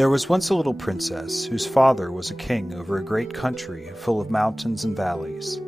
There was once a little princess whose father was a king over a great country full of mountains and valleys.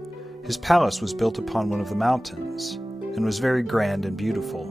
His palace was built upon one of the mountains and was very grand and beautiful.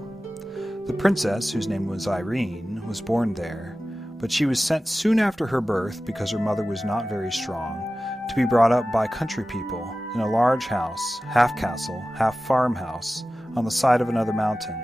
The princess, whose name was Irene, was born there, but she was sent soon after her birth, because her mother was not very strong, to be brought up by country people in a large house, half castle, half farmhouse, on the side of another mountain,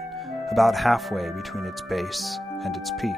about halfway between its base and its peak.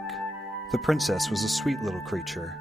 The princess was a sweet little creature,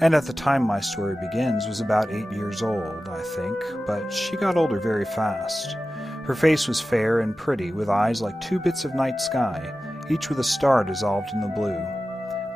and at the time my story begins was about eight years old, I think, but she got older very fast. Her face was fair and pretty, with eyes like two bits of night sky, each with a star dissolved in the blue.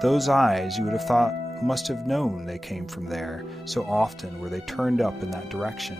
Those eyes you would have thought must have known they came from there, so often were they turned up in that direction.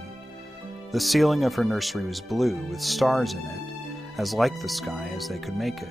The ceiling of her nursery was blue, with stars in it, as like the sky as they could make it.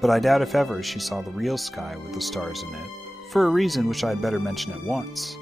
But I doubt if ever she saw the real sky with the stars in it, for a reason which I had better mention at once.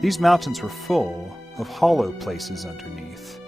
These mountains were full of hollow places underneath,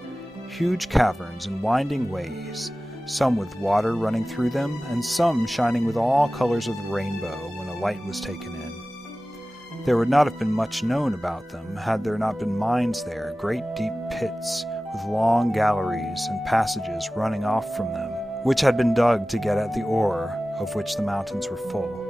huge caverns and winding ways, some with water running through them, and some shining with all colors of the rainbow when a light was taken in. There would not have been much known about them had there not been mines there, great deep pits with long galleries and passages running off from them, which had been dug to get at the ore of which the mountains were full.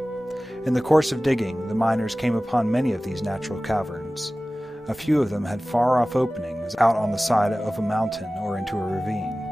In the course of digging, the miners came upon many of these natural caverns. A few of them had far off openings out on the side of a mountain or into a ravine.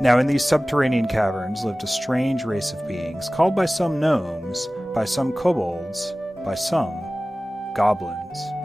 Now, in these subterranean caverns lived a strange race of beings, called by some gnomes, by some kobolds, by some goblins.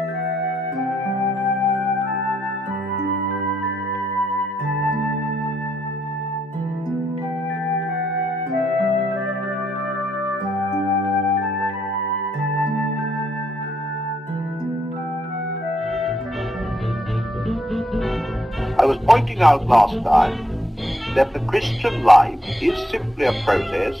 Out last time that the Christian life is simply a process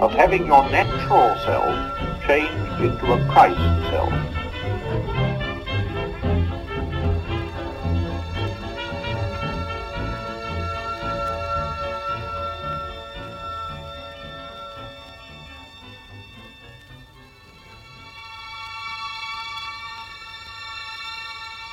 of having your natural self changed into a Christ self.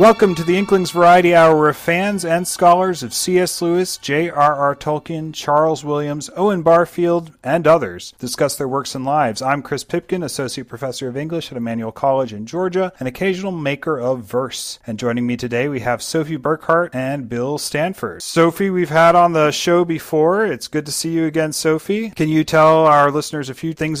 Welcome to the Inklings Variety Hour, where fans and scholars of C.S. Lewis, J.R.R. Tolkien, Charles Williams, Owen Barfield, and others discuss their works and lives. I'm Chris Pipkin, Associate Professor of English at Emmanuel College in Georgia, an occasional maker of verse. And joining me today, we have Sophie Burkhardt and Bill Stanford. Sophie, we've had on the show before. It's good to see you again, Sophie. Can you tell our listeners a few things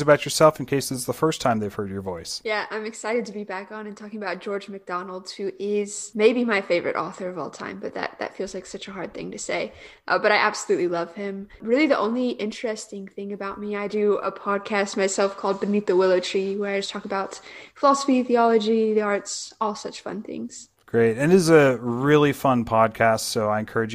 about yourself in case this is the first time they've heard your voice? Yeah, I'm excited to be back on and talking about George MacDonald, who is maybe my favorite author of all time, but that, that feels like such a hard thing to say. Uh, but I absolutely love him. Really, the only interesting thing about me, I do a podcast myself called Beneath the Willow Tree, where I just talk about philosophy, theology, the arts, all such fun things. Great. And it is a really fun podcast, so I encourage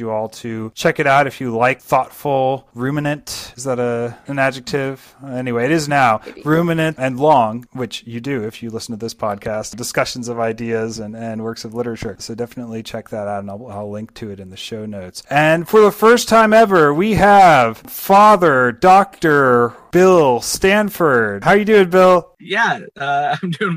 you all to check it out if you like thoughtful, ruminant. Is that a an adjective? Anyway, it is now. Ruminant and long, which you do if you listen to this podcast, discussions of ideas and, and works of literature. So definitely check that out, and I'll, I'll link to it in the show notes. And for the first time ever, we have Father Dr. Bill Stanford. How you doing, Bill? Yeah, uh, I'm doing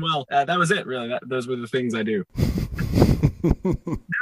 well. Uh, that was it, really. That, those were the things I do.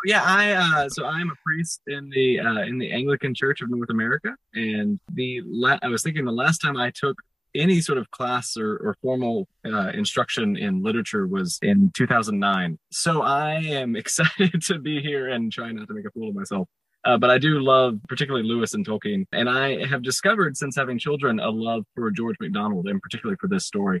yeah, I uh, so I am a priest in the uh, in the Anglican Church of North America, and the la- I was thinking the last time I took any sort of class or, or formal uh, instruction in literature was in 2009. So I am excited to be here and try not to make a fool of myself. Uh, but I do love particularly Lewis and Tolkien. And I have discovered since having children a love for George MacDonald and particularly for this story.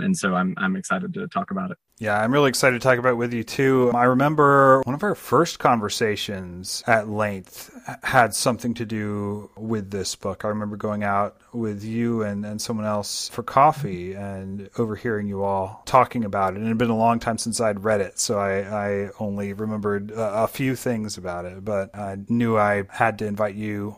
And so I'm, I'm excited to talk about it. Yeah, I'm really excited to talk about it with you too. I remember one of our first conversations at length had something to do with this book. I remember going out with you and, and someone else for coffee and overhearing you all talking about it. And it had been a long time since I'd read it, so I, I only remembered a, a few things about it, but I knew I had to invite you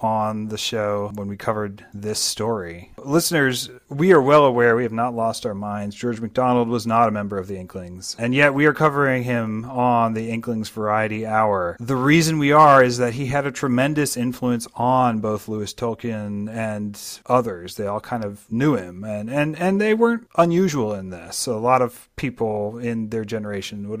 on the show when we covered this story. listeners, we are well aware, we have not lost our minds. George MacDonald was not a member of the Inklings, and yet we are covering him on the Inklings Variety Hour. The reason we are is that he had a tremendous influence on both Lewis Tolkien and others. They all kind of knew him, and, and, and they weren't unusual in this. A lot of people in their generation would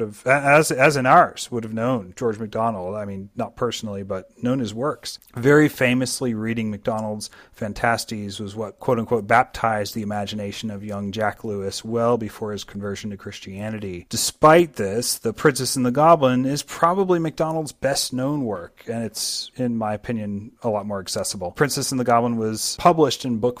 have, as, as in ours, would have known George MacDonald. I mean, not personally, but known his works. Very famously, reading MacDonald's Phantastes was what, quote unquote, baptized the imagination of young Jack Lewis well before his conversion to Christianity. Despite this, The Princess and the Goblin is probably MacDonald's best known work, and it's, in my opinion, a lot more accessible. Princess and the Goblin was published in book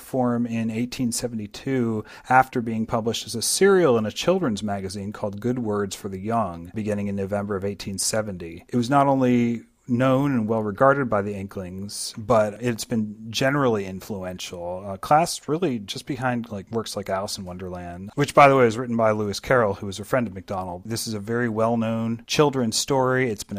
form in 1872 after being published as a serial in a children's magazine called Good Words for the Young, beginning in November of 1870. It was not only known and well regarded by the Inklings, but it's been generally influential. Uh, class really just behind like works like Alice in Wonderland, which by the way was written by Lewis Carroll, who was a friend of MacDonald. This is a very well known children's story. It's been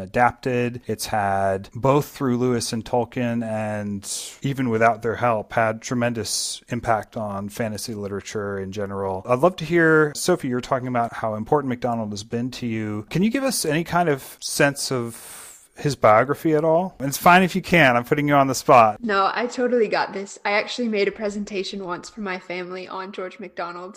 adapted. It's had both through Lewis and Tolkien, and even without their help, had tremendous impact on fantasy literature in general. I'd love to hear, Sophie, you're talking about how important MacDonald has been to you. Can you give us any kind of sense of his biography at all? It's fine if you can. I'm putting you on the spot. No, I totally got this. I actually made a presentation once for my family on George MacDonald,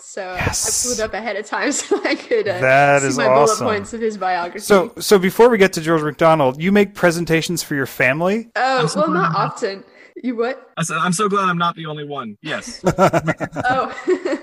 so yes. I pulled up ahead of time so I could uh, that see is my awesome. bullet points of his biography. So, so before we get to George MacDonald, you make presentations for your family? Oh, well, not often. You what? I said, I'm so glad I'm not the only one. Yes. oh,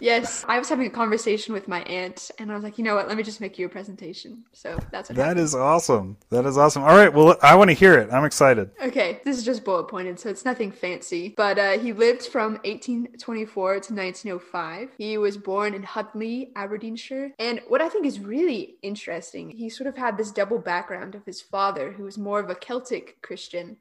yes. I was having a conversation with my aunt, and I was like, you know what? Let me just make you a presentation. So that's what. That happened. is awesome. That is awesome. All right. Well, I want to hear it. I'm excited. Okay, this is just bullet pointed, so it's nothing fancy. But uh, he lived from 1824 to 1905. He was born in Huntly, Aberdeenshire. And what I think is really interesting, he sort of had this double background of his father, who was more of a Celtic Christian,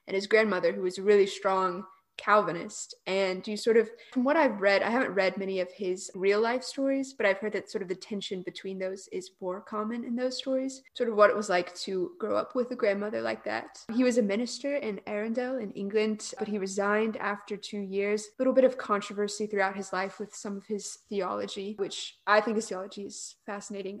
and his grandmother, who was really strong Calvinist. And you sort of, from what I've read, I haven't read many of his real life stories, but I've heard that sort of the tension between those is more common in those stories. Sort of what it was like to grow up with a grandmother like that. He was a minister in Arundel in England, but he resigned after two years. A little bit of controversy throughout his life with some of his theology, which I think his theology is fascinating.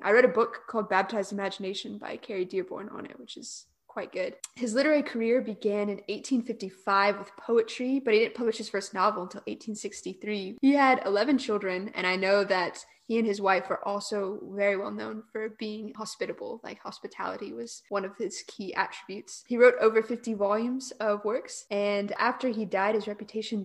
I read a book called Baptized Imagination by Kerry Dearborn on it, which is quite good. His literary career began in 1855 with poetry, but he didn't publish his first novel until 1863. He had 11 children, and I know that he and his wife are also very well known for being hospitable. Like hospitality was one of his key attributes. He wrote over 50 volumes of works, and after he died, his reputation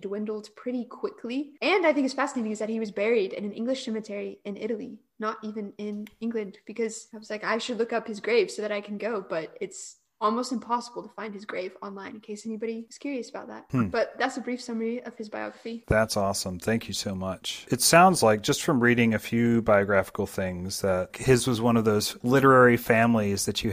dwindled pretty quickly. And I think it's fascinating is that he was buried in an English cemetery in Italy, not even in England, because I was like, I should look up his grave so that I can go, but it's almost impossible to find his grave online in case anybody is curious about that. Hmm. But that's a brief summary of his biography. That's awesome. Thank you so much. It sounds like, just from reading a few biographical things, that his was one of those literary families that you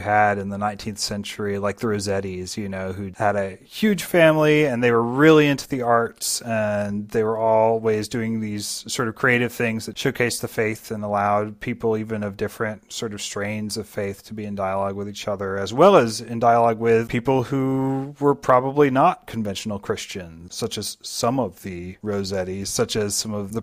had in the 19th century, like the Rossettis, you know, who had a huge family and they were really into the arts and they were always doing these sort of creative things that showcased the faith and allowed people, even of different sort of strains of faith, to be in dialogue with each other, as well as in dialogue with people who were probably not conventional Christians, such as some of the Rossettis, such as some of the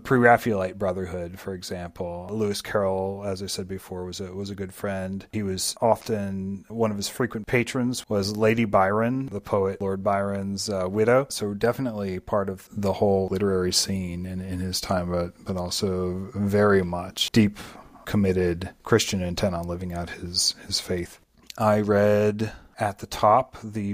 Pre-Raphaelite Brotherhood, for example. Lewis Carroll, as I said before, was a was a good friend. He was often one of his frequent patrons was Lady Byron, the poet Lord Byron's uh, widow. So definitely part of the whole literary scene in, in his time, but but also very much deep committed Christian intent on living out his his faith. I read at the top the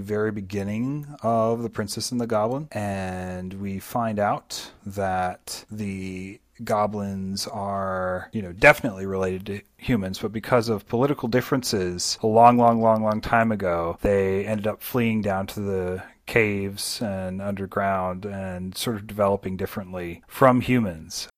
very beginning of The Princess and the Goblin, and we find out that the goblins are, you know, definitely related to humans, but because of political differences a long, long, long, long time ago, they ended up fleeing down to the caves and underground and sort of developing differently from humans.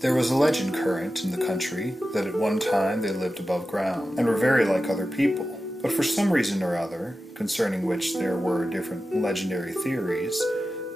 There was a legend current in the country that at one time they lived above ground and were very like other people. But for some reason or other, concerning which there were different legendary theories,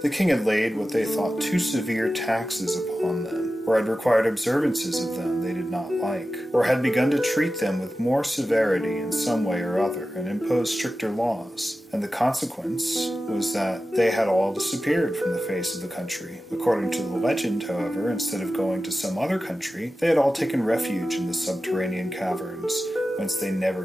the king had laid what they thought too severe taxes upon them, or had required observances of them they did not like, or had begun to treat them with more severity in some way or other and impose stricter laws. And the consequence was that they had all disappeared from the face of the country. According to the legend, however, instead of going to some other country, they had all taken refuge in the subterranean caverns, whence they never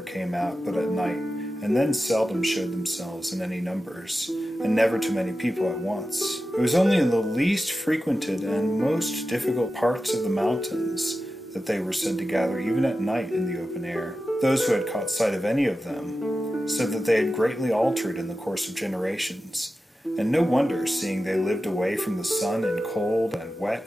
came out but at night, and then seldom showed themselves in any numbers and never to many people at once. It was only in the least frequented and most difficult parts of the mountains that they were said to gather even at night in the open air. Those who had caught sight of any of them said that they had greatly altered in the course of generations, and no wonder, seeing they lived away from the sun in cold and wet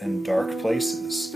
and dark places.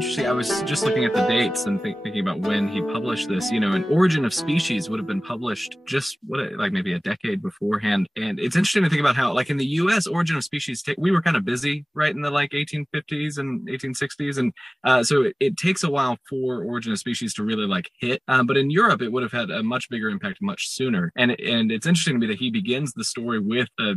Interesting. I was just looking at the dates and think, thinking about when he published this. You know, an Origin of Species would have been published just what, like maybe a decade beforehand. And it's interesting to think about how, like in the U.S., Origin of Species, we were kind of busy right in the like 1850s and 1860s, and uh, so it, it, takes a while for Origin of Species to really like hit. Um, but in Europe, it would have had a much bigger impact much sooner. And and it's interesting to me that he begins the story with a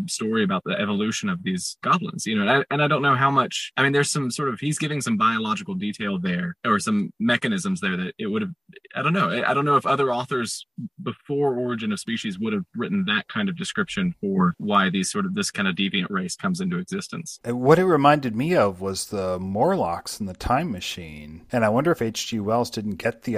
story about the evolution of these goblins. You know, and I, and I don't know how much. I mean, there's some sort of he's giving some biological details detail there or some mechanisms there that it would have i don't know. I don't know if other authors before origin of species would have written that kind of description for why these sort of this kind of deviant race comes into existence. What it reminded me of was the morlocks in the time machine. And i wonder if hg wells didn't get the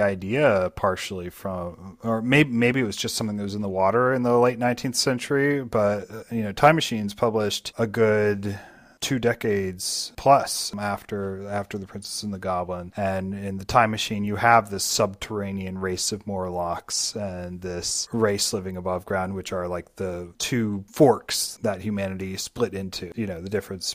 idea partially from or maybe maybe it was just something that was in the water in the late 19th century but uh, you know time machines published a good two decades plus after after the Princess and the Goblin. And in the Time Machine, you have this subterranean race of Morlocks and this race living above ground, which are like the two forks that humanity split into. You know, the difference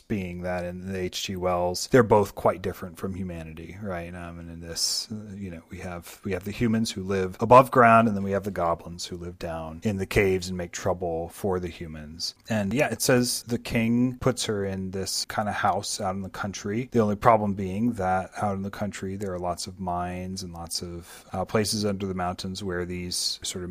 being that in the H.G. Wells, they're both quite different from humanity, right? Um, and in this, you know, we have we have the humans who live above ground, and then we have the goblins who live down in the caves and make trouble for the humans. And yeah, it says the king puts her in this kind of house out in the country. The only problem being that out in the country, there are lots of mines and lots of uh, places under the mountains where these sort of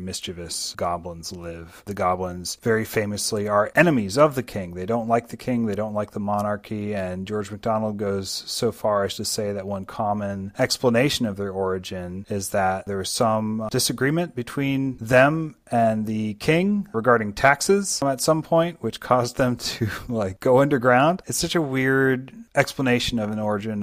mischievous goblins live. The goblins, very famously, are enemies of the king. They don't like the king, they don't like the monarchy, and George MacDonald goes so far as to say that one common explanation of their origin is that there was some disagreement between them and the king regarding taxes at some point, which caused them to like go underground it's such a weird explanation of an origin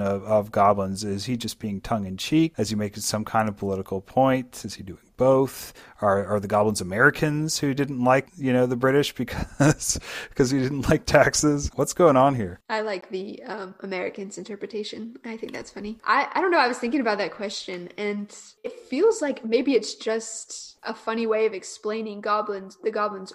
of, of goblins. Is he just being tongue in cheek? Is he making some kind of political point? Is he doing both? Are are the goblins Americans who didn't like you know the British because because he didn't like taxes? What's going on here? I like the um, Americans interpretation. I think that's funny. I I don't know. I was thinking about that question, and it feels like maybe it's just a funny way of explaining goblins the goblins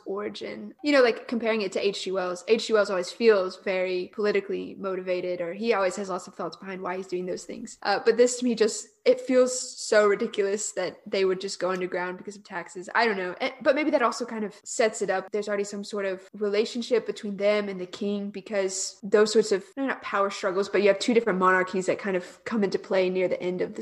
origin you know like comparing it to hg wells hg wells always feels very politically motivated or he always has lots of thoughts behind why he's doing those things uh, but this to me just it feels so ridiculous that they would just go underground because of taxes. I don't know. Eh, but maybe that also kind of sets it up. There's already some sort of relationship between them and the king because those sorts of eh, not power struggles, but you have two different monarchies that kind of come into play near the end of the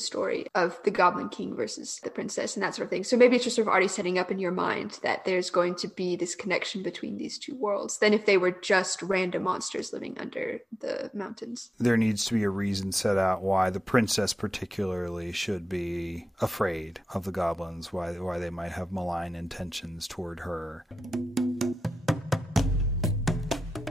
story of the Goblin King versus the princess and that sort of thing. So maybe it's just sort of already setting up in your mind that there's going to be this connection between these two worlds than if they were just random monsters living under the mountains. There needs to be a reason set out why the princess particularly should be afraid of the goblins, why why they might have malign intentions toward her.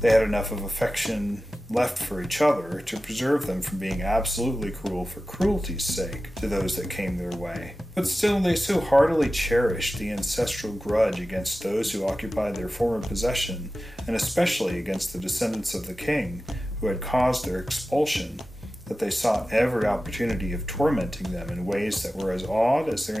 They had enough of affection left for each other to preserve them from being absolutely cruel for cruelty's sake to those that came their way. But still, they so heartily cherished the ancestral grudge against those who occupied their former possession, and especially against the descendants of the king who had caused their expulsion, that they sought every opportunity of tormenting them in ways that were as odd as their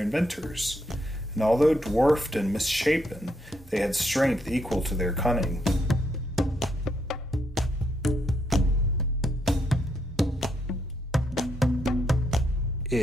inventors. And although dwarfed and misshapen, they had strength equal to their cunning.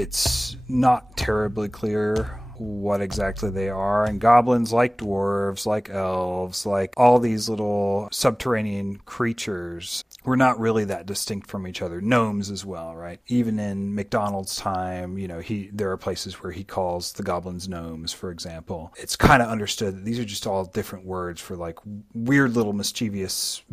It's not terribly clear what exactly they are. And goblins, like dwarves, like elves, like all these little subterranean creatures, were not really that distinct from each other. Gnomes as well, right? Even in MacDonald's time, you know, he there are places where he calls the goblins gnomes, for example. It's kind of understood that these are just all different words for like weird little mischievous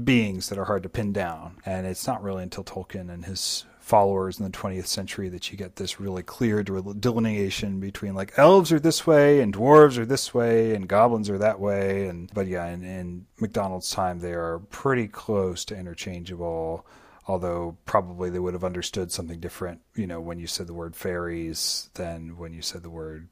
beings that are hard to pin down. And it's not really until Tolkien and his followers in the 20th century that you get this really clear delineation between like elves are this way and dwarves are this way and goblins are that way and but yeah in, in MacDonald's time they are pretty close to interchangeable although probably they would have understood something different you know when you said the word fairies than when you said the word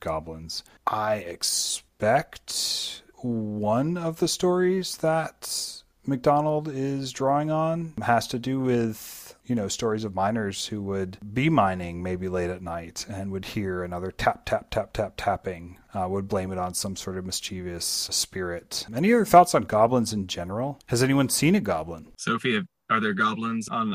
goblins. I expect one of the stories that MacDonald is drawing on has to do with you know, stories of miners who would be mining maybe late at night and would hear another tap, tap, tap, tap, tapping, uh, would blame it on some sort of mischievous spirit. Any other thoughts on goblins in general? Has anyone seen a goblin? Sophie, are there goblins on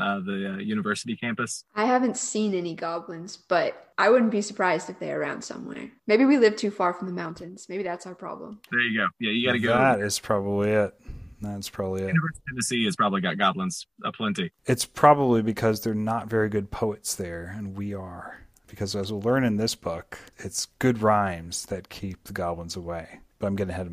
uh, the uh, university campus? I haven't seen any goblins, but I wouldn't be surprised if they're around somewhere. Maybe we live too far from the mountains. Maybe that's our problem. There you go. Yeah, you got to go. That is probably it. That's probably it. University of Tennessee has probably got goblins aplenty. It's probably because they're not very good poets there, and we are. Because as we'll learn in this book, it's good rhymes that keep the goblins away but I'm getting ahead of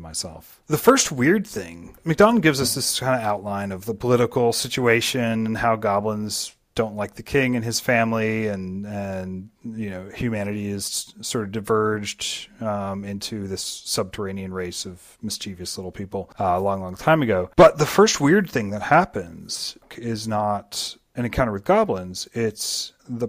myself. The first weird thing, MacDonald gives us this kind of outline of the political situation and how goblins don't like the king and his family, and and you know humanity is sort of diverged um, into this subterranean race of mischievous little people uh, a long, long time ago. But the first weird thing that happens is not an encounter with goblins. It's the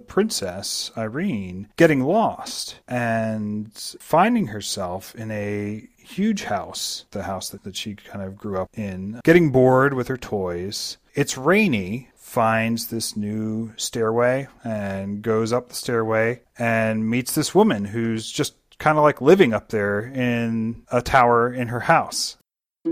princess Irene getting lost and finding herself in a huge house, the house that, that she kind of grew up in, getting bored with her toys. It's rainy, finds this new stairway and goes up the stairway and meets this woman who's just kind of like living up there in a tower in her house. The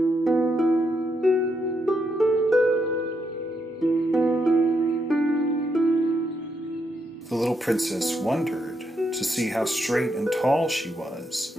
little princess wondered to see how straight and tall she was,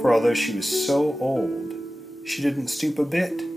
for although she was so old, she didn't stoop a bit.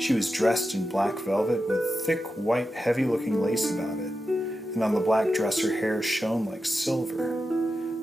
She was dressed in black velvet with thick, white, heavy looking lace about it, and on the black dress her hair shone like silver.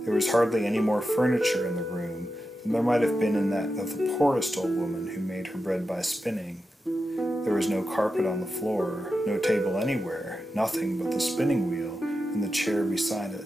There was hardly any more furniture in the room than there might have been in that of the poorest old woman who made her bread by spinning. There was no carpet on the floor, no table anywhere, nothing but the spinning wheel and the chair beside it.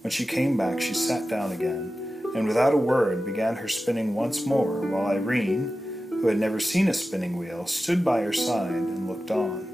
When she came back, she sat down again, and without a word began her spinning once more, while Irene, who had never seen a spinning wheel, stood by her side and looked on.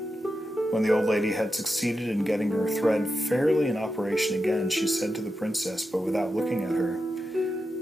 When the old lady had succeeded in getting her thread fairly in operation again, she said to the princess, but without looking at her,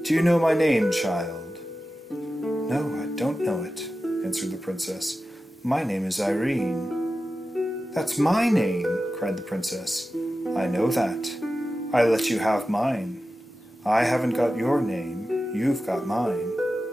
Do you know my name, child? No, I don't know it, answered the princess. My name is Irene. That's my name, cried the princess. I know that. I let you have mine. I haven't got your name. You've got mine.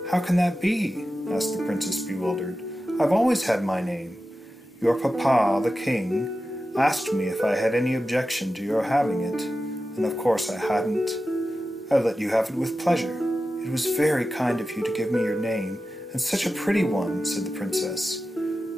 How can that be? Asked the princess, bewildered. I've always had my name. Your papa, the king, asked me if I had any objection to your having it, and of course I hadn't. I let you have it with pleasure. It was very kind of you to give me your name, and such a pretty one, said the princess.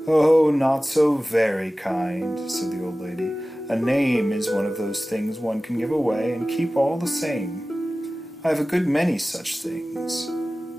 Oh, not so very kind, said the old lady. A name is one of those things one can give away and keep all the same. I have a good many such things.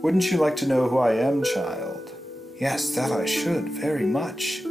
Wouldn't you like to know who I am, child? Yes, that I should, very much.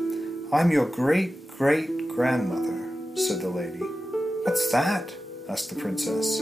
I'm your great great grandmother, said the lady. What's that? asked the princess.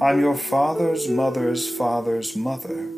I'm your father's mother's father's mother.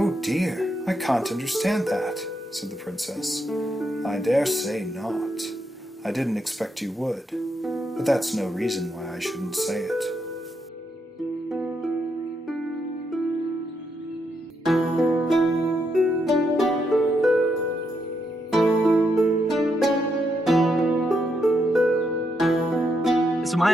Oh dear, I can't understand that, said the princess. I dare say not. I didn't expect you would, but that's no reason why I shouldn't say it.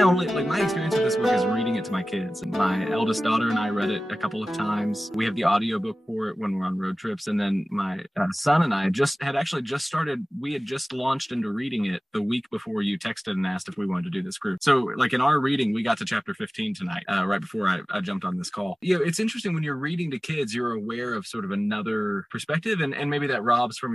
Only like my experience with this book is reading it to my kids. And my eldest daughter and I read it a couple of times. We have the audiobook for it when we're on road trips. And then my uh, son and I just had actually just started, we had just launched into reading it the week before you texted and asked if we wanted to do this group. So, like in our reading, we got to chapter 15 tonight, uh, right before I, I jumped on this call. You know, it's interesting when you're reading to kids, you're aware of sort of another perspective, and, and maybe that robs from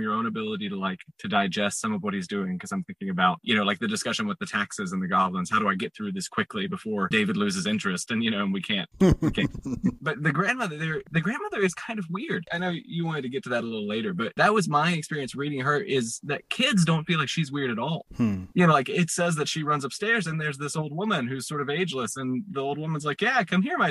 your own ability to like to digest some of what he's doing. Cause I'm thinking about, you know, like the discussion with the taxes and the goblins. How do I get through this quickly before David loses interest? And, you know, and we can't. We can't. but the grandmother there, the grandmother is kind of weird. I know you wanted to get to that a little later, but that was my experience reading her is that kids don't feel like she's weird at all. Hmm. You know, like it says that she runs upstairs and there's this old woman who's sort of ageless, and the old woman's like, Yeah, come here, my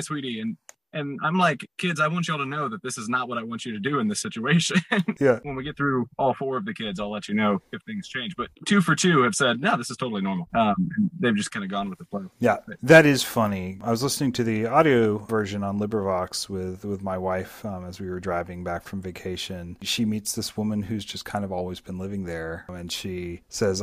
sweetie. And and I'm like, kids, I want y'all to know that this is not what I want you to do in this situation. Yeah. when we get through all four of the kids, I'll let you know if things change. But two for two have said, no, this is totally normal. Um, they've just kind of gone with the flow. Yeah, that is funny. I was listening to the audio version on LibriVox with with my wife um, as we were driving back from vacation. She meets this woman who's just kind of always been living there, and she says,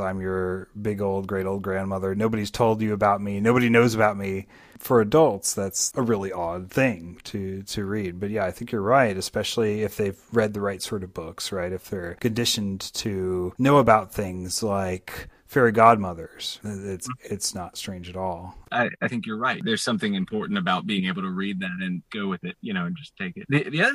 "I'm your big old great old grandmother. Nobody's told you about me. Nobody knows about me." For adults, that's a really odd thing to to read. But yeah, I think you're right, especially if they've read the right sort of books, right? If they're conditioned to know about things like fairy godmothers. It's it's not strange at all. I, I think you're right. There's something important about being able to read that and go with it, you know, and just take it. The, the other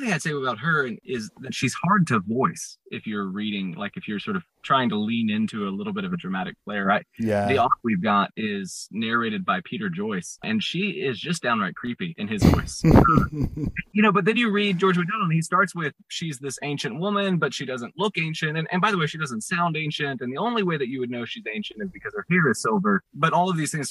thing I'd say about her is that she's hard to voice if you're reading, like if you're sort of trying to lean into a little bit of a dramatic flair. Right? Yeah. The author we've got is narrated by Peter Joyce, and she is just downright creepy in his voice. you know, but then you read George MacDonald, and he starts with she's this ancient woman, but she doesn't look ancient. And, and by the way, she doesn't sound ancient. And the only way that you would know she's ancient is because her hair is silver. But all of these things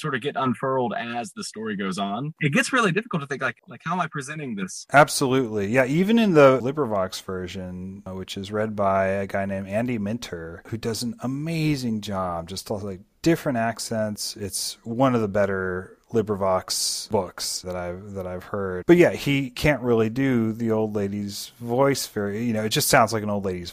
sort of get unfurled as the story goes on. It gets really difficult to think like, like how am I presenting this? Absolutely. Yeah, even in the LibriVox version, uh, which is read by a guy named Andy Minter, who does an amazing job, just to like different accents. It's one of the better LibriVox books that I've that I've heard. But yeah, he can't really do the old lady's voice very. You know, it just sounds like an old lady's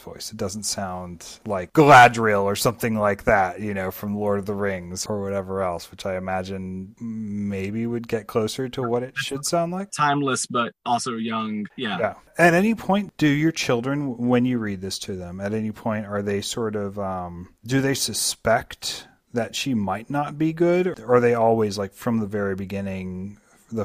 voice. It doesn't sound like Galadriel or something like that. You know, from Lord of the Rings or whatever else, which I imagine maybe would get closer to what it should sound like. Timeless, but also young. Yeah. Yeah. At any point, do your children, when you read this to them, at any point, are they sort of, um, do they suspect that she might not be good? Or are they always like from the very beginning, the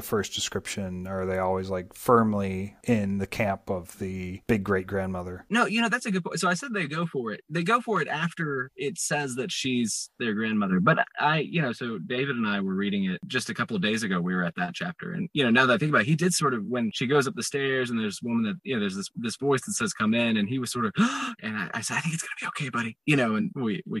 first description, are they always like firmly in the camp of the big great grandmother? No, you know, that's a good point. So I said they go for it. They go for it after it says that she's their grandmother. But I, you know, so David and I were reading it just a couple of days ago. We were at that chapter. And, you know, now that I think about it, he did sort of when she goes up the stairs and there's woman that, you know, there's this this voice that says, come in. And he was sort of, and I, I said, I think it's to be okay, buddy. You know, and we, we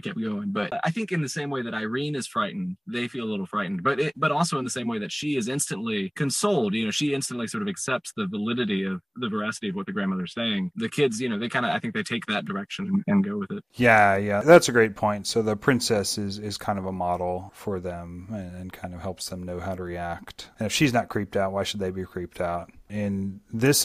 kept going. But I think in the same way that Irene is frightened, they feel a little frightened. But it, but also in the same way that she is instantly consoled. You know, she instantly sort of accepts the validity of the veracity of what the grandmother's saying. The kids, you know, they kind of, I think they take that direction and, and, go with it. Yeah, yeah, that's a great point. So the princess is is kind of a model for them and, and kind of helps them know how to react. And if she's not creeped out, why should they be creeped out? In this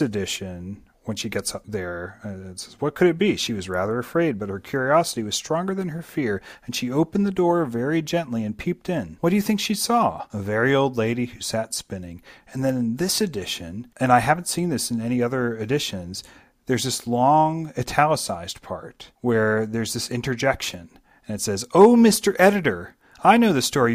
edition, when she gets up there. Uh, says, what could it be? She was rather afraid, but her curiosity was stronger than her fear, and she opened the door very gently and peeped in. What do you think she saw? A very old lady who sat spinning. And then in this edition, and I haven't seen this in any other editions, there's this long italicized part where there's this interjection, and it says, Oh, Mr. Editor, I know the story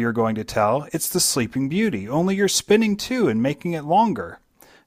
you're going to tell. It's the Sleeping Beauty, only you're spinning too and making it longer.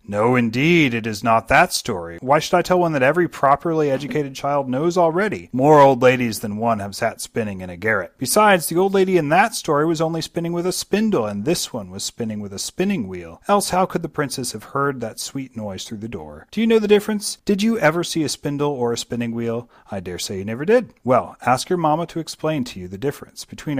No, indeed, it is not that story. Why should I tell one that every properly educated child knows already? More old ladies than one have sat spinning in a garret. Besides, the old lady in that story was only spinning with a spindle, and this one was spinning with a spinning wheel. Else how could the princess have heard that sweet noise through the door? Do you know the difference? Did you ever see a spindle or a spinning wheel? I dare say you never did. Well, ask your mamma to explain to you the difference. Between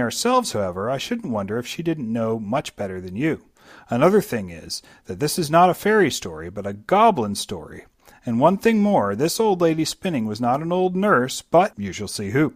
ourselves, however, I shouldn't wonder if she didn't know much better than you. Another thing is that this is not a fairy story, but a goblin story. And one thing more, this old lady spinning was not an old nurse, but you shall see who.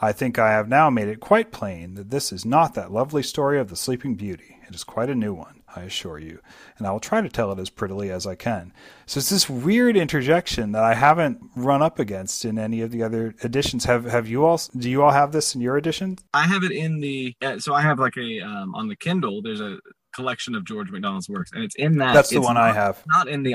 I think I have now made it quite plain that this is not that lovely story of the Sleeping Beauty. It is quite a new one, I assure you, and I will try to tell it as prettily as I can. So it's this weird interjection that I haven't run up against in any of the other editions. Have have you all? Do you all have this in your editions? I have it in the. so I have like a um, on the Kindle. There's a collection of George MacDonald's works, and it's in that. That's the one not, I have. Not in the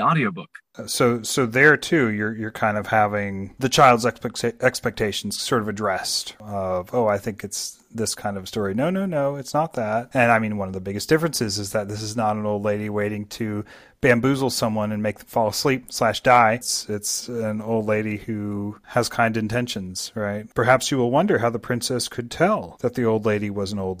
audiobook. So so there too, you're you're kind of having the child's expect- expectations sort of addressed. Of oh, I think it's this kind of story. No, no, no, it's not that. And I mean, one of the biggest differences is that this is not an old lady waiting to bamboozle someone and make them fall asleep slash die. It's, it's an old lady who has kind intentions, right? Perhaps you will wonder how the princess could tell that the old lady was an old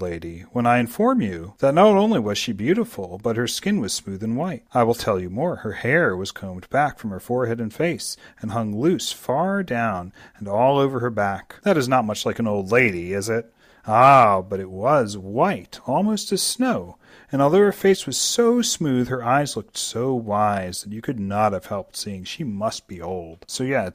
lady when I inform you that not only was she beautiful, but her skin was smooth and white. I will tell you more. Her hair was combed back from her forehead and face and hung loose far down and all over her back. That is not much like an old lady, is it? Ah, but it was white, almost as snow, and although her face was so smooth, her eyes looked so wise that you could not have helped seeing she must be old. So yeah,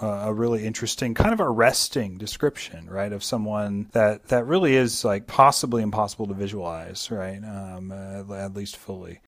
uh, a really interesting, kind of arresting description, right, of someone that that really is like possibly impossible to visualize, right, um, uh, at least fully.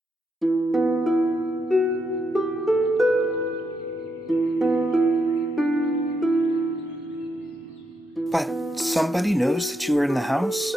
Somebody knows that you are in the house?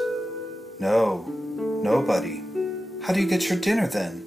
No, nobody. How do you get your dinner then?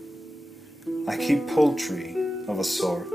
I keep poultry of a sort.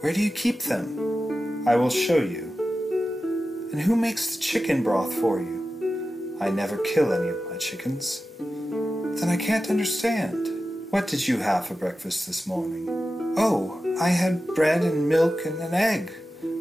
Where do you keep them? I will show you. And who makes the chicken broth for you? I never kill any of my chickens. Then I can't understand. What did you have for breakfast this morning? Oh, I had bread and milk and an egg.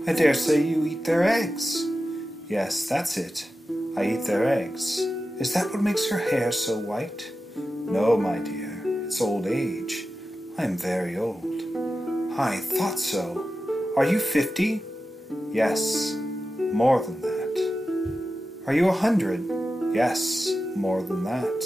I dare say you eat their eggs. Yes, that's it. I eat their eggs. Is that what makes your hair so white? No, my dear, it's old age. I am very old. I thought so. Are you fifty? Yes, more than that. Are you a hundred? Yes, more than that.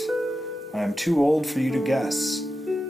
I am too old for you to guess.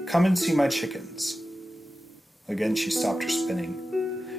Come and see my chickens. Again she stopped her spinning.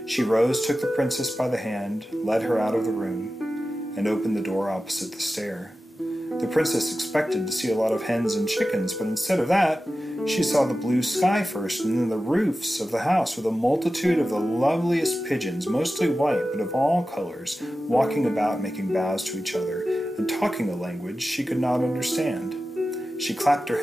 She rose, took the princess by the hand, led her out of the room, and opened the door opposite the stair. The princess expected to see a lot of hens and chickens, but instead of that, she saw the blue sky first and then the roofs of the house with a multitude of the loveliest pigeons, mostly white but of all colors, walking about making bows to each other and talking a language she could not understand. She clapped her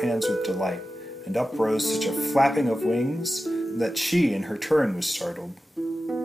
hands with delight, and up rose such a flapping of wings that she in her turn was startled.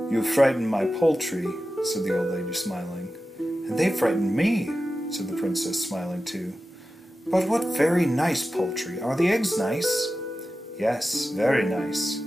You have frightened my poultry, said the old lady, smiling. And they frightened me, said the princess, smiling too. But what very nice poultry! Are the eggs nice? Yes, very nice.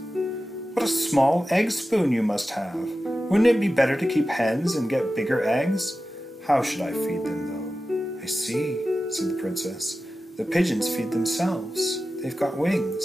What a small egg spoon you must have! Wouldn't it be better to keep hens and get bigger eggs? How should I feed them, though? I see, said the princess. The pigeons feed themselves. They've got wings.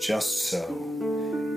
Just so.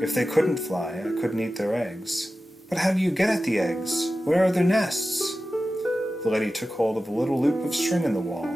If they couldn't fly, I couldn't eat their eggs. But how do you get at the eggs? Where are their nests? The lady took hold of a little loop of string in the wall,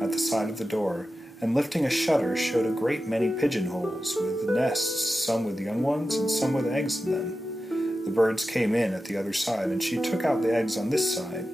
at the side of the door, and lifting a shutter showed a great many pigeonholes with nests, some with young ones and some with eggs in them. The birds came in at the other side, and she took out the eggs on this side.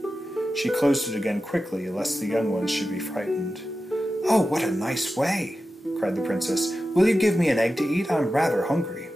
She closed it again quickly, lest the young ones should be frightened. Oh, what a nice way! cried the princess. Will you give me an egg to eat? I'm rather hungry.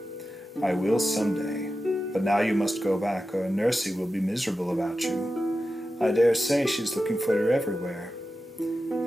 I will some day, but now you must go back, or Nursie will be miserable about you. I dare say she's looking for you everywhere.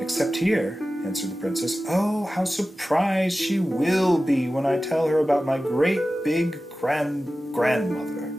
Except here, answered the princess. Oh, how surprised she will be when I tell her about my great big grand grandmother.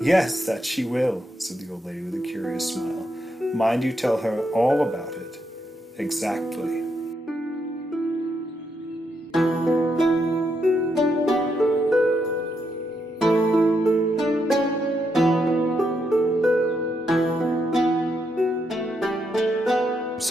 Yes, that she will, said the old lady with a curious smile. Mind you tell her all about it. Exactly.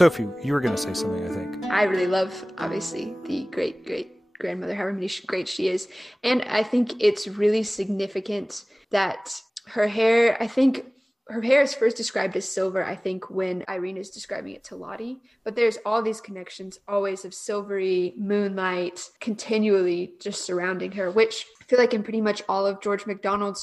Sophie, you were going to say something, I think. I really love, obviously, the great great grandmother, however many great she is. And I think it's really significant that her hair, I think her hair is first described as silver, I think, when Irene is describing it to Lootie. But there's all these connections always of silvery moonlight continually just surrounding her, which I feel like in pretty much all of George MacDonald's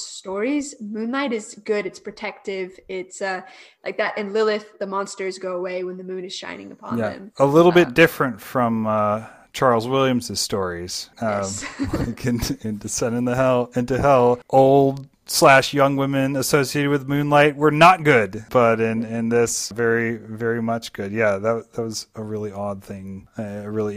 stories, moonlight is good. It's protective. It's uh, like that. And Lilith, the monsters go away when the moon is shining upon yeah, them. A little bit um, different from. Uh Charles Williams' stories, um, yes. like in, in Descent into Hell, into Hell, old slash young women associated with Moonlight were not good, but in in this very very much good. Yeah, that that was a really odd thing, a really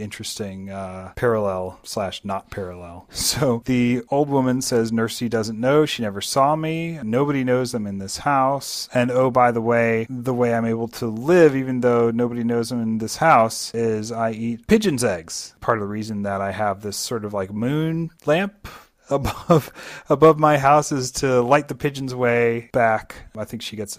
interesting uh, parallel slash not parallel. So the old woman says Nursey doesn't know. She never saw me. Nobody knows them in this house. And oh, by the way, the way I'm able to live, even though nobody knows them in this house, is I eat pigeons' eggs. Part of the reason that I have this sort of like moon lamp above above my house is to light the pigeons way back. I think she gets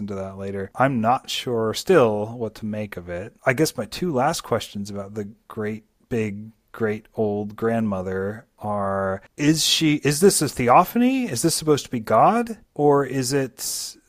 into that later. I'm not sure still what to make of it. I guess my two last questions about the great big great old grandmother are is she is this a theophany? Is this supposed to be God or is it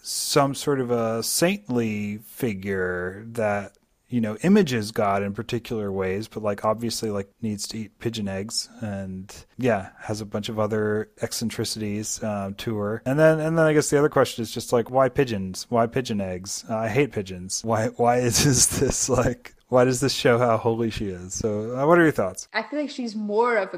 some sort of a saintly figure that you know, images God in particular ways, but like obviously like needs to eat pigeon eggs and yeah, has a bunch of other eccentricities uh, to her. And then and then I guess the other question is just like why pigeons? Why pigeon eggs? Uh, I hate pigeons. Why why is this like why does this show how holy she is? So, uh, what are your thoughts? I feel like she's more of a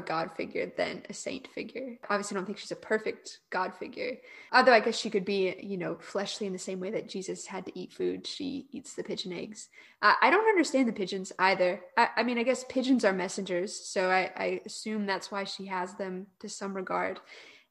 god figure than a saint figure. Obviously, I don't think she's a perfect god figure. Although I guess she could be, you know, fleshly in the same way that Jesus had to eat food. She eats the pigeon eggs. Uh, I don't understand the pigeons either. I, I, mean, I guess pigeons are messengers, so I, I assume that's why she has them to some regard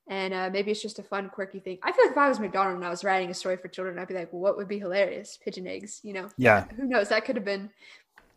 and uh, maybe it's just a fun, quirky thing. I feel like if I was MacDonald and I was writing a story for children, I'd be like, well, what would be hilarious? Pigeon eggs, you know? Yeah. Who knows? That could have been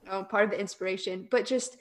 um, part of the inspiration. But just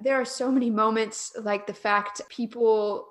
there are so many moments like the fact people,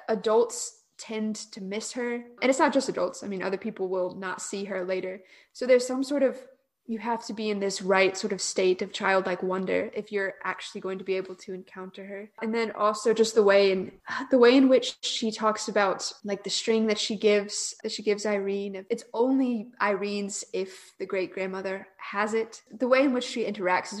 adults tend to miss her. And it's not just adults. I mean, other people will not see her later. So there's some sort of you have to be in this right sort of state of childlike wonder if you're actually going to be able to encounter her. And then also just the way in the way in which she talks about like the string that she gives that she gives irene it's only irene's if the great grandmother has it. The way in which she interacts is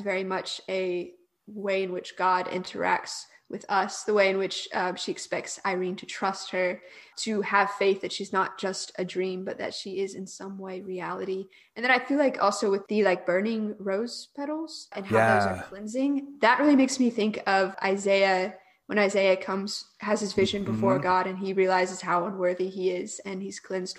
very much a way in which god interacts with us, the way in which uh, she expects Irene to trust her, to have faith that she's not just a dream, but that she is in some way reality. And then I feel like also with the like burning rose petals and how yeah. those are cleansing, that really makes me think of Isaiah when Isaiah comes, has his vision before mm-hmm. God and he realizes how unworthy he is and he's cleansed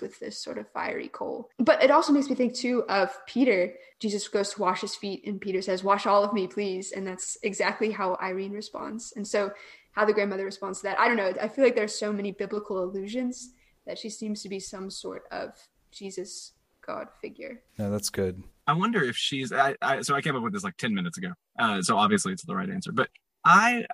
with this sort of fiery coal. But it also makes me think too of Peter. Jesus goes to wash his feet and Peter says, Wash all of me, please. And that's exactly how Irene responds. And so, how the grandmother responds to that, I don't know. I feel like there's so many biblical allusions that she seems to be some sort of Jesus God figure. Yeah, that's good. I wonder if she's. I, I, so I came up with this like ten minutes ago. Uh, so obviously it's the right answer. But I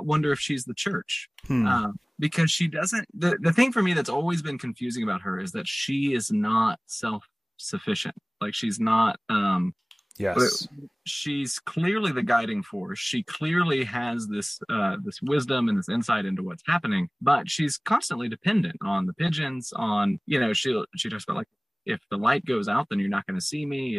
wonder if she's the church hmm. uh, because she doesn't. The, the thing for me that's always been confusing about her is that she is not self sufficient. Like she's not. um Yes, she's clearly the guiding force. She clearly has this uh, this wisdom and this insight into what's happening, but she's constantly dependent on the pigeons. On you know, she she talks about like if the light goes out, then you're not going to see me,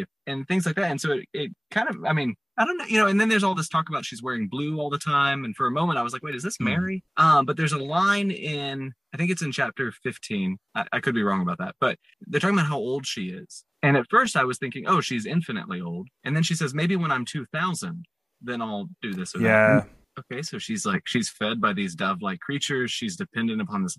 if, and things like that. And so it, it kind of, I mean, I don't know, you know, and then there's all this talk about she's wearing blue all the time. And for a moment, I was like, wait, is this hmm. Mary? Um, but there's a line in, I think it's in chapter 15. I, I, could be wrong about that, but they're talking about how old she is. And at first, I was thinking, oh, she's infinitely old. And then she says, maybe when I'm 2000, then I'll do this. yeah. That. Okay, so she's like she's fed by these dove-like creatures. She's dependent upon this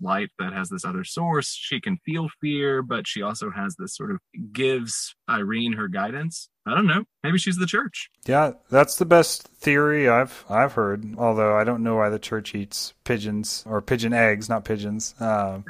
light that has this other source. She can feel fear, but she also has this sort of gives Irene her guidance. I don't know. Maybe she's the church. Yeah, that's the best theory I've I've heard. Although I don't know why the church eats pigeons or pigeon eggs, not pigeons. Um,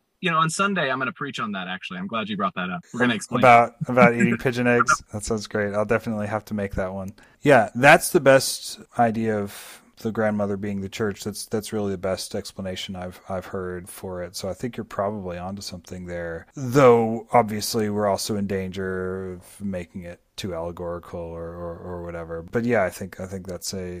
you know, on Sunday I'm going to preach on that. Actually, I'm glad you brought that up. We're going to explain about about eating pigeon eggs. That sounds great. I'll definitely have to make that one. Yeah, that's the best idea of the grandmother being the church. That's that's really the best explanation I've I've heard for it. So I think you're probably onto something there. Though obviously we're also in danger of making it too allegorical or, or, or whatever. But yeah, I think I think that's a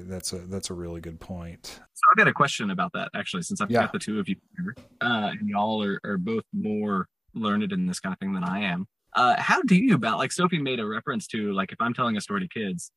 that's a that's a really good point. So I've got a question about that actually, since I've yeah. got the two of you here, uh, and y'all are, are both more learned in this kind of thing than I am. Uh, how do you about like Sophie made a reference to like if I'm telling a story to kids,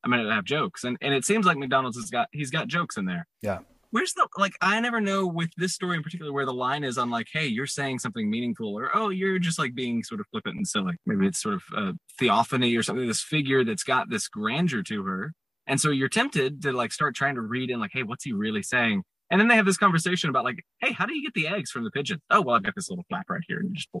I'm gonna have jokes, and and it seems like MacDonald's has got he's got jokes in there. Yeah. Where's the like? I never know with this story in particular where the line is on like, hey, you're saying something meaningful, or oh, you're just like being sort of flippant and silly. Maybe it's sort of a theophany or something. This figure that's got this grandeur to her, and so you're tempted to like start trying to read in like, hey, what's he really saying? And then they have this conversation about like, hey, how do you get the eggs from the pigeon? Oh, well, I've got this little flap right here, and you just pull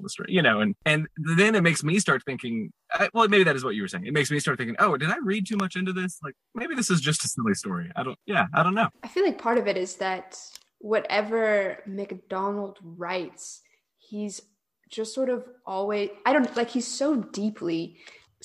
the string, you know. And and then it makes me start thinking, I, well, maybe that is what you were saying. It makes me start thinking, oh, did I read too much into this? Like, maybe this is just a silly story. I don't, yeah, I don't know. I feel like part of it is that whatever MacDonald writes, he's just sort of always, I don't like, he's so deeply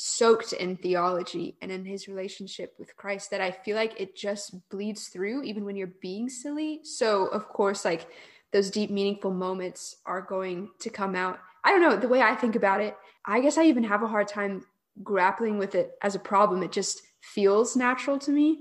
soaked in theology and in his relationship with Christ that I feel like it just bleeds through even when you're being silly. So, of course, like those deep, meaningful moments are going to come out. I don't know, the way I think about it, I guess I even have a hard time grappling with it as a problem. It just feels natural to me.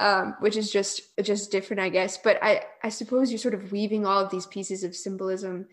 Um, which is just just different, I guess. But I I suppose you're sort of weaving all of these pieces of symbolism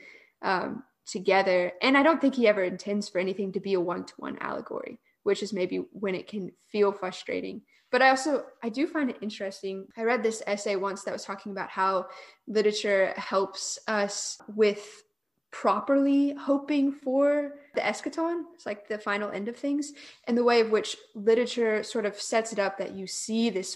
um, together. And I don't think he ever intends for anything to be a one to one allegory, which is maybe when it can feel frustrating. But I also I do find it interesting. I read this essay once that was talking about how literature helps us with properly hoping for the eschaton it's like the final end of things and the way of which literature sort of sets it up that you see this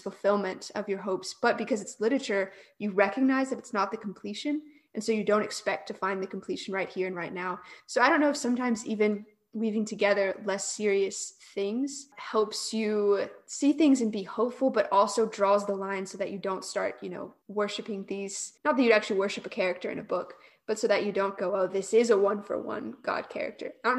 fulfillment of your hopes but because it's literature you recognize that it's not the completion and so you don't expect to find the completion right here and right now. So I don't know if sometimes even weaving together less serious things helps you see things and be hopeful, but also draws the line so that you don't start, you know, worshiping these, not that you'd actually worship a character in a book, but so that you don't go, oh, this is a one for one God character. I don't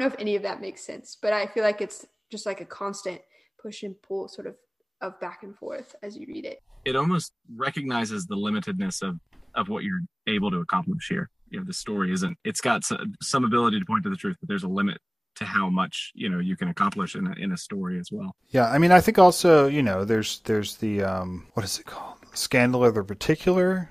know if any of that makes sense, but I feel like it's just like a constant push and pull sort of of back and forth as you read it. It almost recognizes the limitedness of of what you're able to accomplish here. You know, the story isn't. It's got some some ability to point to the truth, but there's a limit to how much you know you can accomplish in a, in a story as well. Yeah, I mean, I think also you know there's there's the um, what is it called? Scandal of the particular.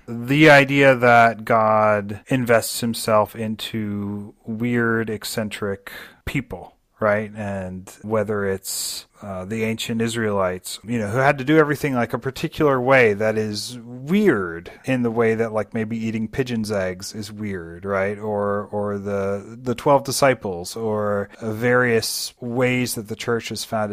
The idea that God invests himself into weird, eccentric people right? And whether it's uh, the ancient Israelites, you know, who had to do everything like a particular way that is weird in the way that like maybe eating pigeon's eggs is weird, right? Or or the the twelve disciples, or various ways that the church has found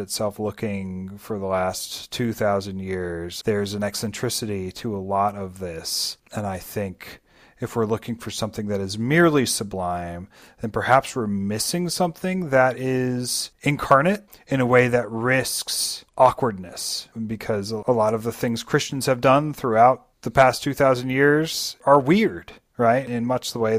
itself looking for the last two thousand years. There's an eccentricity to a lot of this, and I think if we're looking for something that is merely sublime, then perhaps we're missing something that is incarnate in a way that risks awkwardness. Because a lot of the things Christians have done throughout the past 2,000 years are weird right? In much the way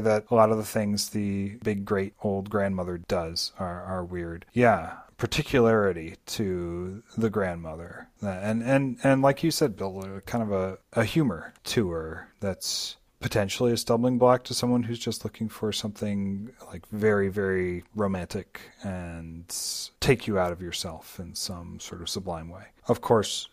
that a lot of the things the big great old grandmother does are, are weird. Yeah. Particularity to the grandmother. And and and like you said, Bill, kind of a, a humor to her that's potentially a stumbling block to someone who's just looking for something like very very romantic and take you out of yourself in some sort of sublime way. Of course,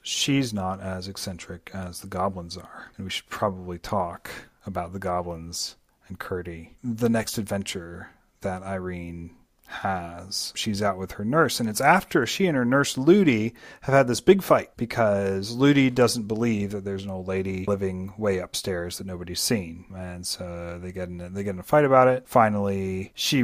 she's not as eccentric as the goblins are, and we should probably talk about the goblins and Curdie. The next adventure that Irene has. She's out with her nurse, and it's after she and her nurse Lootie have had this big fight because Lootie doesn't believe that there's an old lady living way upstairs that nobody's seen, and so they get in a, they get in a fight about it. Finally, she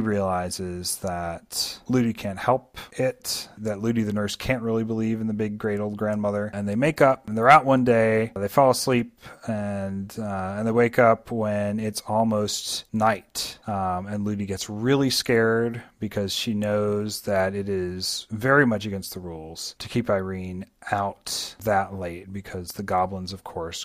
realizes that Lootie can't help it, that Lootie the nurse can't really believe in the big great old grandmother, and they make up. And they're out one day, they fall asleep, and uh, and they wake up when it's almost night, um, and Lootie gets really scared because she knows that it is very much against the rules to keep Irene out that late because the goblins, of course,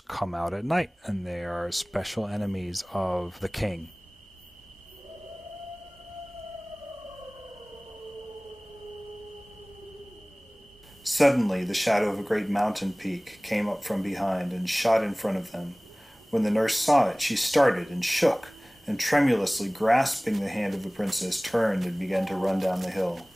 come out at night and they are special enemies of the king. Suddenly, the shadow of a great mountain peak came up from behind and shot in front of them. When the nurse saw it, she started and shook and tremulously grasping the hand of the princess, turned and began to run down the hill.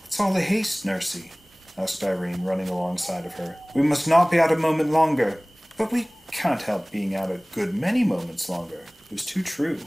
What's all the haste, Nursey? asked Irene, running alongside of her. We must not be out a moment longer. But we can't help being out a good many moments longer. It was too true.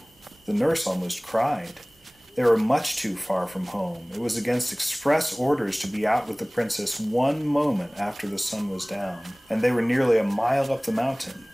The nurse almost cried. They were much too far from home. It was against express orders to be out with the princess one moment after the sun was down, and they were nearly a mile up the mountain.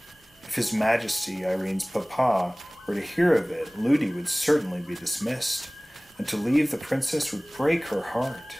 His Majesty, Irene's papa, were to hear of it, Lootie would certainly be dismissed, and to leave the princess would break her heart.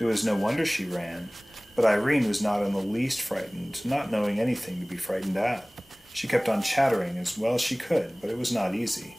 It was no wonder she ran, but Irene was not in the least frightened, not knowing anything to be frightened at. She kept on chattering as well as she could, but it was not easy.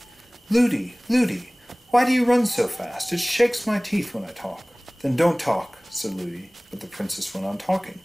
Lootie, Lootie, why do you run so fast? It shakes my teeth when I talk. Then don't talk, said Lootie, but the princess went on talking.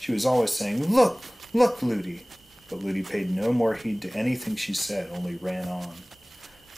She was always saying, Look, look, Lootie. But Lootie paid no more heed to anything she said, only ran on.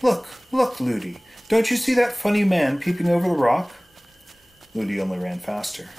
Look, look, Lootie. Don't you see that funny man peeping over the rock? Lootie only ran faster.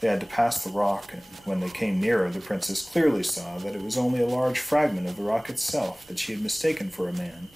They had to pass the rock, and when they came nearer, the princess clearly saw that it was only a large fragment of the rock itself that she had mistaken for a man.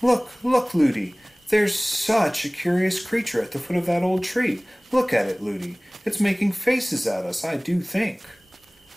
Look, look, Lootie, there's such a curious creature at the foot of that old tree. Look at it, Lootie. It's making faces at us, I do think.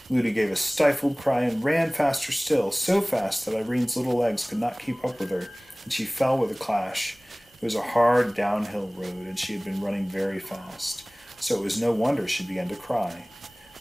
Lootie gave a stifled cry and ran faster still, so fast that Irene's little legs could not keep up with her, and she fell with a clash. It was a hard downhill road, and she had been running very fast, so it was no wonder she began to cry.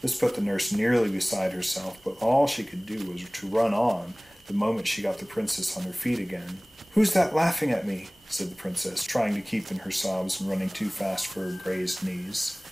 This put the nurse nearly beside herself, but all she could do was to run on the moment she got the princess on her feet again. Who's that laughing at me? said the princess, trying to keep in her sobs and running too fast for her grazed knees.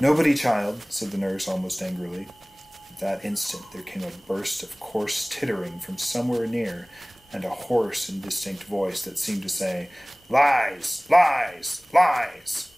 Nobody, child, said the nurse almost angrily. At that instant there came a burst of coarse tittering from somewhere near, and a hoarse and distinct voice that seemed to say, Lies! Lies! Lies!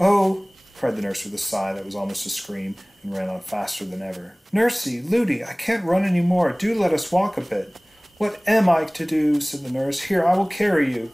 Oh! cried the nurse with a sigh that was almost a scream, and ran on faster than ever. Nursey, Lootie, I can't run any more. Do let us walk a bit. What am I to do? said the nurse. Here, I will carry you.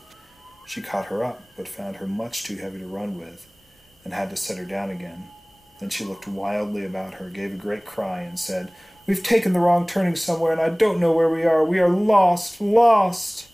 She caught her up, but found her much too heavy to run with, and had to set her down again. Then she looked wildly about her, gave a great cry, and said, We've taken the wrong turning somewhere, and I don't know where we are. We are lost, lost.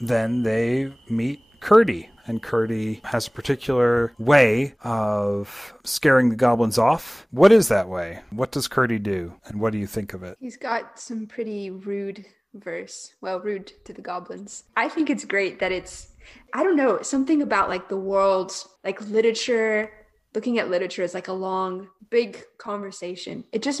Then they meet Curdie, and Curdie has a particular way of scaring the goblins off. What is that way? What does Curdie do, and what do you think of it? He's got some pretty rude verse. Well, rude to the goblins. I think it's great that it's, I don't know, something about like the world, like literature, looking at literature is like a long, big conversation. It just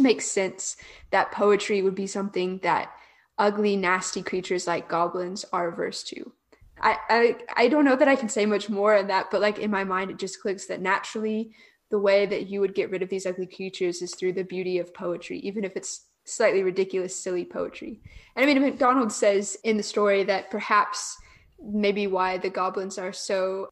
makes sense that poetry would be something that ugly, nasty creatures like goblins are averse to. I, I I don't know that I can say much more on that, but like in my mind, it just clicks that naturally the way that you would get rid of these ugly creatures is through the beauty of poetry, even if it's slightly ridiculous, silly poetry. And I mean, MacDonald says in the story that perhaps maybe why the goblins are so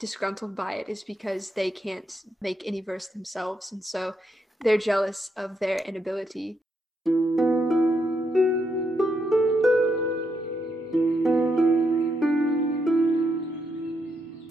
disgruntled by it is because they can't make any verse themselves. And so they're jealous of their inability.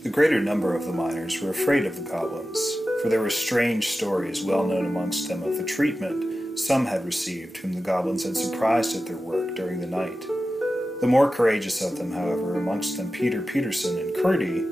The greater number of the miners were afraid of the goblins, for there were strange stories well known amongst them of the treatment some had received whom the goblins had surprised at their work during the night. The more courageous of them, however, amongst them Peter Peterson and Curdie,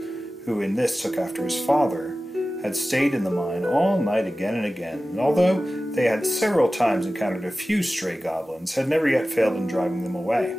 who in this took after his father, had stayed in the mine all night again and again, and although they had several times encountered a few stray goblins, had never yet failed in driving them away.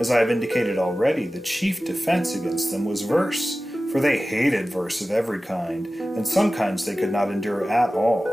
As I have indicated already, the chief defense against them was verse, for they hated verse of every kind, and some kinds they could not endure at all.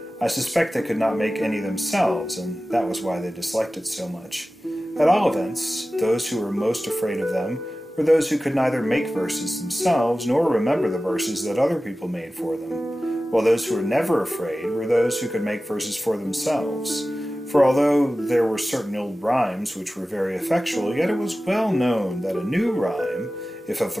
I suspect they could not make any themselves, and that was why they disliked it so much. At all events, those who were most afraid of them were those who could neither make verses themselves nor remember the verses that other people made for them, while those who were never afraid were those who could make verses for themselves. For although there were certain old rhymes which were very effectual, yet it was well known that a new rhyme, if of the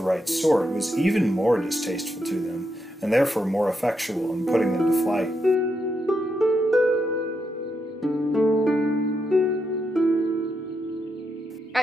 right sort, was even more distasteful to them, and therefore more effectual in putting them to flight.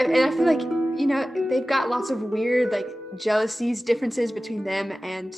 And I feel like you know they've got lots of weird like jealousies, differences between them and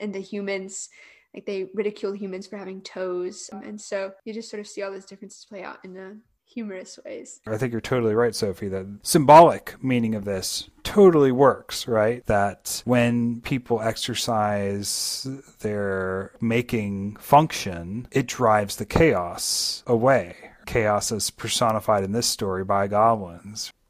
and the humans. Like they ridicule humans for having toes, and so you just sort of see all those differences play out in the humorous ways. I think you're totally right, Sophie. The symbolic meaning of this totally works, right? That when people exercise their making function, it drives the chaos away. Chaos is personified in this story by goblins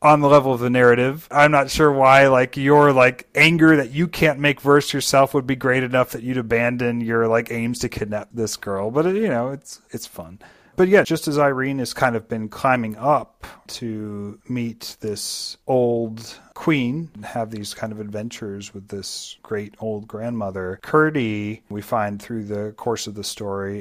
on the level of the narrative. I'm not sure why like your like anger that you can't make verse yourself would be great enough that you'd abandon your like aims to kidnap this girl, but you know, it's it's fun. But yeah, just as Irene has kind of been climbing up to meet this old queen, and have these kind of adventures with this great old grandmother, Curdie, we find through the course of the story,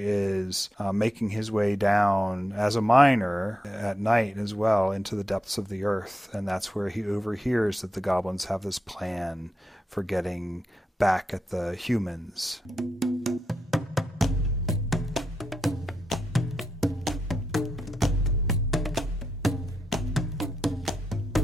is uh, making his way down as a miner at night as well into the depths of the earth. And that's where he overhears that the goblins have this plan for getting back at the humans.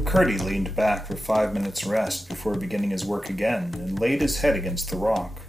Curdie leaned back for five minutes' rest before beginning his work again and laid his head against the rock.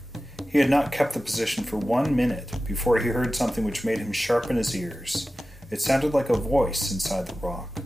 He had not kept the position for one minute before he heard something which made him sharpen his ears. It sounded like a voice inside the rock.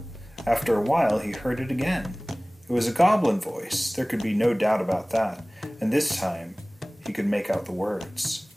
After a while, he heard it again. It was a goblin voice, there could be no doubt about that, and this time he could make out the words.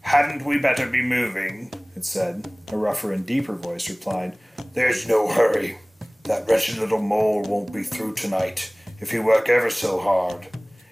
Hadn't we better be moving? it said. A rougher and deeper voice replied, There's no hurry. That wretched little mole won't be through tonight, if he work ever so hard.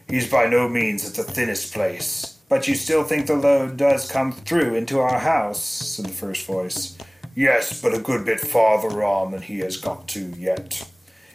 He's by no means at the thinnest place. But you still think the lode does come through into our house? said the first voice. Yes, but a good bit farther on than he has got to yet.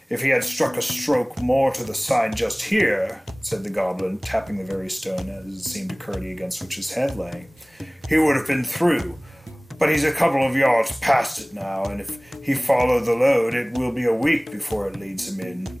If he had struck a stroke more to the side just here, said the goblin, tapping the very stone as it seemed to Curdie against which his head lay, he would have been through. But he's a couple of yards past it now, and if he follow the lode, it will be a week before it leads him in.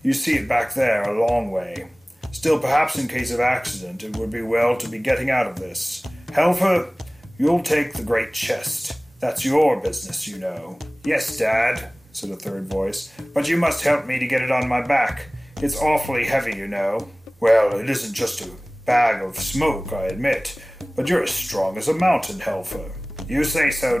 You see it back there, a long way. Still, perhaps in case of accident, it would be well to be getting out of this. Helfer, you'll take the great chest. That's your business, you know. Yes, Dad, said a third voice, but you must help me to get it on my back. It's awfully heavy, you know. Well, it isn't just a bag of smoke, I admit, but you're as strong as a mountain, Helfer. You say so,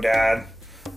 Dad.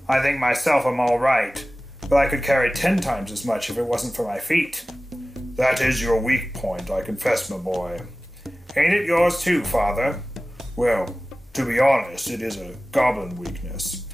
I think myself I'm all right, but I could carry ten times as much if it wasn't for my feet. That is your weak point, I confess, my boy. Ain't it yours too, father? Well, to be honest, it is a goblin weakness.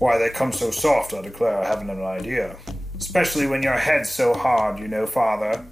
Why they come so soft, I declare I haven't an idea. Especially when your head's so hard, you know, father.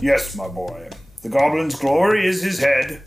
Yes, my boy. The goblin's glory is his head,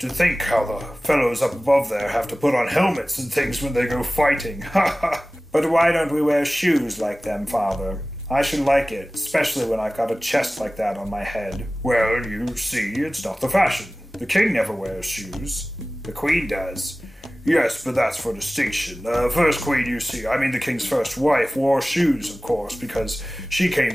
to think how the fellows up above there have to put on helmets and things when they go fighting. Ha ha! But why don't we wear shoes like them, father? I should like it, especially when I've got a chest like that on my head. Well, you see, it's not the fashion. The king never wears shoes. The queen does. Yes, but that's for distinction. The uh, first queen you see, I mean the king's first wife, wore shoes, of course, because she came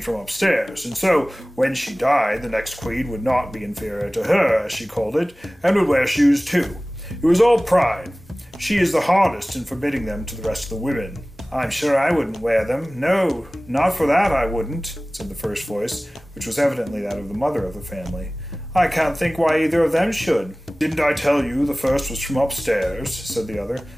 from upstairs, and so when she died, the next queen would not be inferior to her, as she called it, and would wear shoes too. It was all pride. She is the hardest in forbidding them to the rest of the women. I'm sure I wouldn't wear them. No, not for that I wouldn't, said the first voice, which was evidently that of the mother of the family. I can't think why either of them should. Didn't I tell you the first was from upstairs? said the other.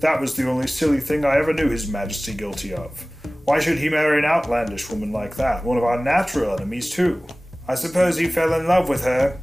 That was the only silly thing I ever knew His Majesty guilty of. Why should he marry an outlandish woman like that, one of our natural enemies, too? I suppose he fell in love with her.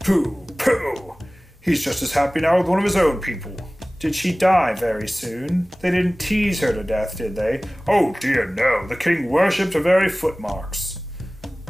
Pooh, pooh! He's just as happy now with one of his own people. Did she die very soon? They didn't tease her to death, did they? Oh dear, no. The king worshipped her very footmarks.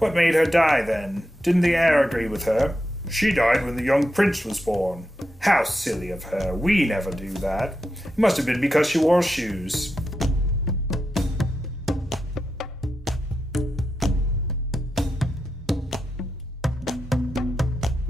What made her die then? Didn't the heir agree with her? She died when the young prince was born. How silly of her. We never do that. It must have been because she wore shoes.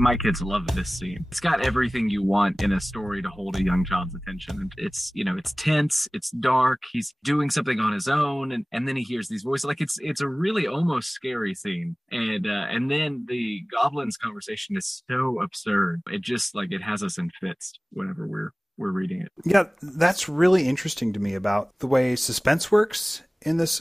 My kids love this scene. It's got everything you want in a story to hold a young child's attention. And it's, you know, it's tense, it's dark, he's doing something on his own, and, and then he hears these voices. Like it's it's a really almost scary scene. And uh, and then the goblins conversation is so absurd. It just like it has us in fits whenever we're we're reading it. Yeah, that's really interesting to me about the way suspense works in this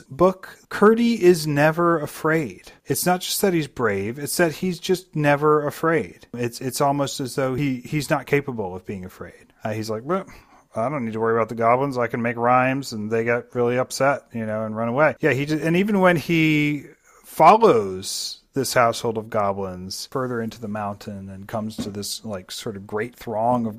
book, Curdie is never afraid. It's not just that he's brave, it's that he's just never afraid. It's it's almost as though he, he's not capable of being afraid. Uh, he's like, well, I don't need to worry about the goblins. I can make rhymes, and they get really upset, you know, and run away. Yeah, he just, and even when he follows this household of goblins further into the mountain and comes to this like sort of great throng of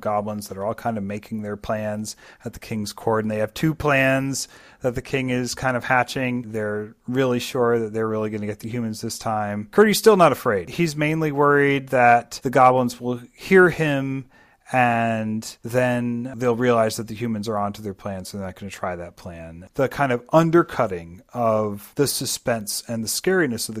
goblins that are all kind of making their plans at the king's court. And they have two plans that the king is kind of hatching. They're really sure that they're really going to get the humans this time. Curdie's still not afraid. He's mainly worried that the goblins will hear him and then they'll realize that the humans are onto their plan, so they're not going to try that plan. The kind of undercutting of the suspense and the scariness of the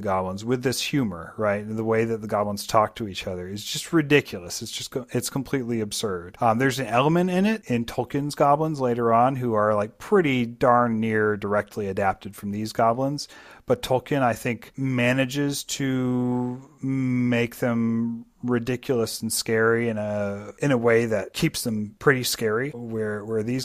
goblins with this humor, right? And the way that the goblins talk to each other is just ridiculous. It's just it's completely absurd. Um, there's an element in it in Tolkien's goblins later on who are like pretty darn near directly adapted from these goblins, but Tolkien, I think, manages to make them ridiculous and scary in a in a way that keeps them pretty scary. Where where these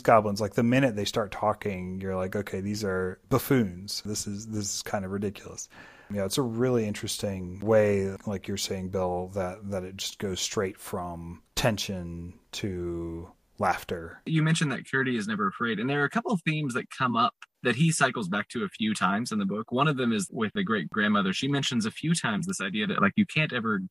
goblins, like the minute they start talking, you're like, okay, these are buffoons. This is this is kind of ridiculous. Yeah, it's a really interesting way, like you're saying, Bill, that that it just goes straight from tension to laughter. You mentioned that Curdie is never afraid, and there are a couple of themes that come up that he cycles back to a few times in the book. One of them is with the great grandmother. She mentions a few times this idea that like you can't ever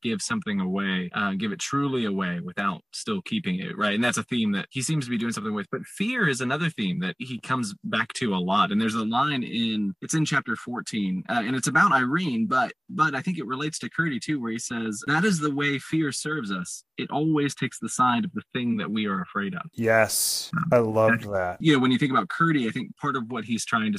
give something away, uh, give it truly away without still keeping it, right? And that's a theme that he seems to be doing something with. But fear is another theme that he comes back to a lot. And there's a line in it's in chapter 14, uh, and it's about Irene, but but I think it relates to Curdie too, where he says that is the way fear serves us. It always takes the side of the thing that we are afraid of. Yes, I loved that. You know, when you think about Curdie, I think part of what he's trying to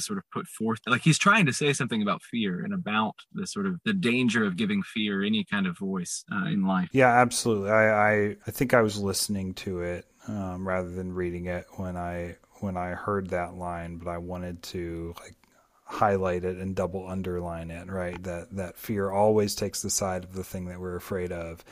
sort of put forth like he's trying to say something about fear and about the sort of the danger of giving fear any kind of voice uh, in life. Yeah absolutely. I, I i think i was listening to it um, rather than reading it when i when i heard that line but i wanted to like highlight it and double underline it right? That that fear always takes the side of the thing that we're afraid of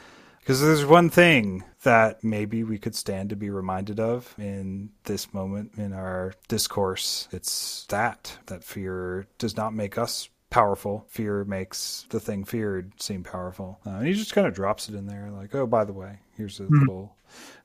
because there's one thing that maybe we could stand to be reminded of in this moment in our discourse. It's that, that fear does not make us powerful. Fear makes the thing feared seem powerful. Uh, and he just kind of drops it in there, like, oh, by the way, here's a mm-hmm. little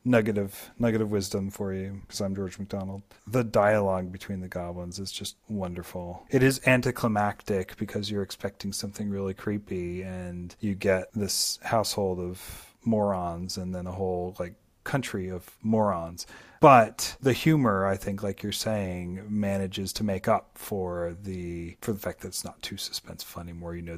nugget of nugget of wisdom for you because I'm George MacDonald. The dialogue between the goblins is just wonderful. It is anticlimactic because you're expecting something really creepy and you get this household of morons and then a whole like country of morons but the humor, I think, like you're saying, manages to make up for the for the fact that it's not too suspenseful anymore. You know,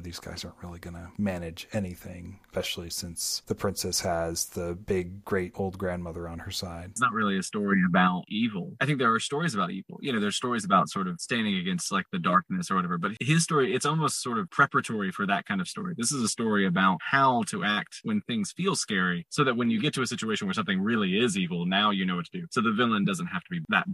these guys aren't really going to manage anything, especially since the princess has the big, great old grandmother on her side. It's not really a story about evil. I think there are stories about evil. You know, there's stories about sort of standing against like the darkness or whatever. But his story, it's almost sort of preparatory for that kind of story. This is a story about how to act when things feel scary, so that when you get to a situation where something really is evil, now you know what to do. So the villain doesn't have to be that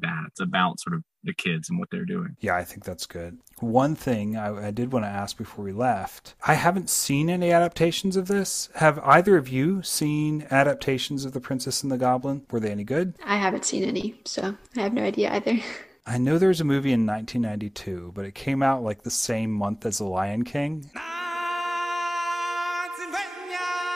bad. It's about sort of the kids and what they're doing. Yeah, I think that's good. One thing I, I, did want to ask before we left I haven't seen any adaptations of this. Have either of you seen adaptations of The Princess and the Goblin? Were they any good? I haven't seen any, so I have no idea either. I know there was a movie in 1992, but it came out like the same month as The Lion King.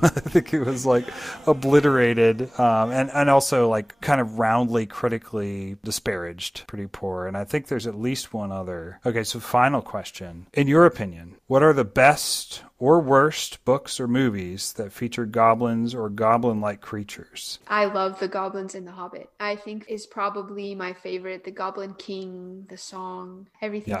I think it was like obliterated um, and, and also like kind of roundly critically disparaged, pretty poor. And I think there's at least one other. Okay, so final question. In your opinion, what are the best or worst books or movies that featured goblins or goblin like creatures? I love The Goblins in The Hobbit. I think is probably my favorite. The Goblin King, the song, everything yeah.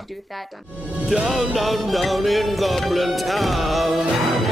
to do with that. Down, down, down in Goblin Town.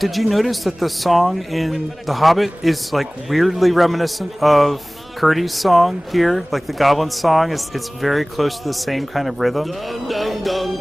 Did you notice that the song in The Hobbit is like weirdly reminiscent of Curdie's song here, like the Goblin song, is it's very close to the same kind of rhythm. Down, down,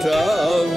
down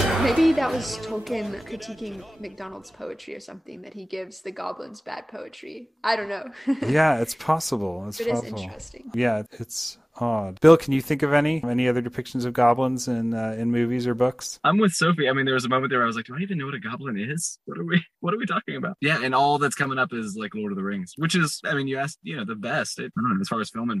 Maybe that was Tolkien critiquing MacDonald's poetry or something that he gives the goblins bad poetry. I don't know. yeah, it's possible. It's it possible. Is interesting. Yeah, it's odd. Bill, can you think of any any other depictions of goblins in uh, in movies or books? I'm with Sophie. I mean, there was a moment there where I was like, "Do I even know what a goblin is? What are we? What are we talking about?" Yeah, and all that's coming up is like Lord of the Rings, which is, I mean, you asked, you know, the best. It, know, as far as film and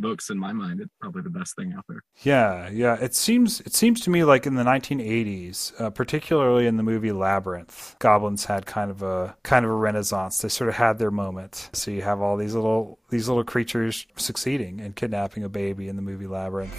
books, in my mind, it's probably the best thing out there. Yeah, yeah. It seems it seems to me like in the 1980s, uh, particularly in the movie Labyrinth, goblins had kind of a kind of a renaissance. They sort of had their moment. So you have all these little these little creatures succeeding and kidnapping a baby in the movie Labyrinth.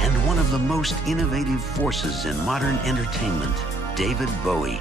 And one of the most innovative forces in modern entertainment, David Bowie.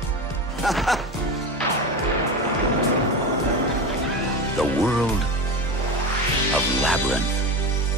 the world of Labyrinth.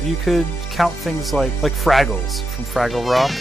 You could count things like like Fraggles from Fraggle Rock.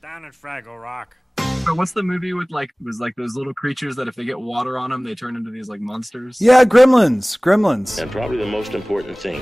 Down at Fraggle Rock. But what's the movie with like was like those little creatures that if they get water on them they turn into these like monsters? Yeah, gremlins. Gremlins. And probably the most important thing,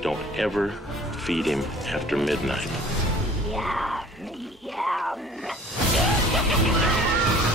don't ever feed him after midnight.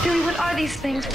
Billy, what are these things?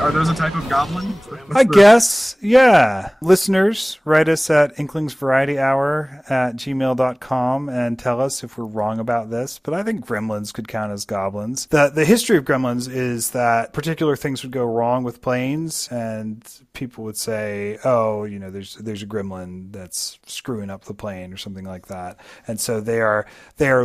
Are those a type of goblin? What's I the... guess, yeah. Listeners, write us at inklingsvarietyhour at gmail.com and tell us if we're wrong about this. But I think gremlins could count as goblins. The, the history of gremlins is that particular things would go wrong with planes, and people would say, oh, you know, there's, there's a gremlin that's screwing up the plane or something like that. And so they are, they are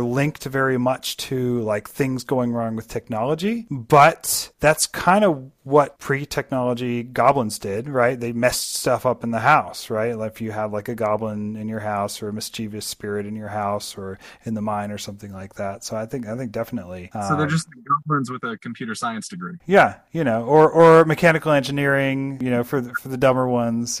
linked very much to like things going wrong with technology. But that's kind of what pre-technology goblins did, right? They messed stuff up in the house, right? Like if you have like a goblin in your house or a mischievous spirit in your house or in the mine or something like that. So I think I think definitely. So they're um, just goblins with a computer science degree. Yeah, you know, or or mechanical engineering, you know, for the, for the dumber ones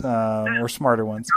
um, or smarter ones.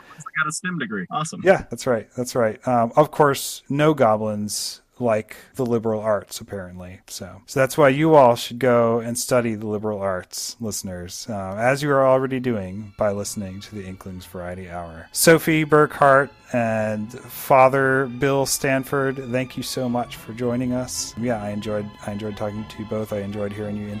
got a STEM degree. Awesome. Yeah, that's right. That's right. Um, of course, no goblins like the liberal arts, apparently. So, so that's why you all should go and study the liberal arts, listeners, uh, as you are already doing by listening to the Inklings Variety Hour. Sophie Burkhardt and Father Bill Stanford, thank you so much for joining us. Yeah, I enjoyed I enjoyed talking to you both. I enjoyed hearing you in,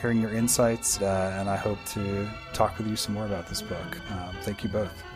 hearing your insights, uh, and I hope to talk with you some more about this book. Um, thank you both.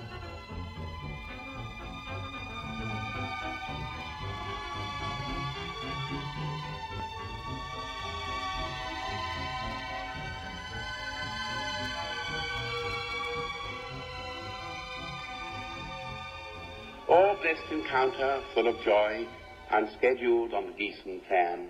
All blessed encounter full of joy, unscheduled on the Gießen plan,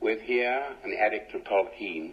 with here an addict of Tolkien,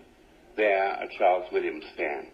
there a Charles Williams fan.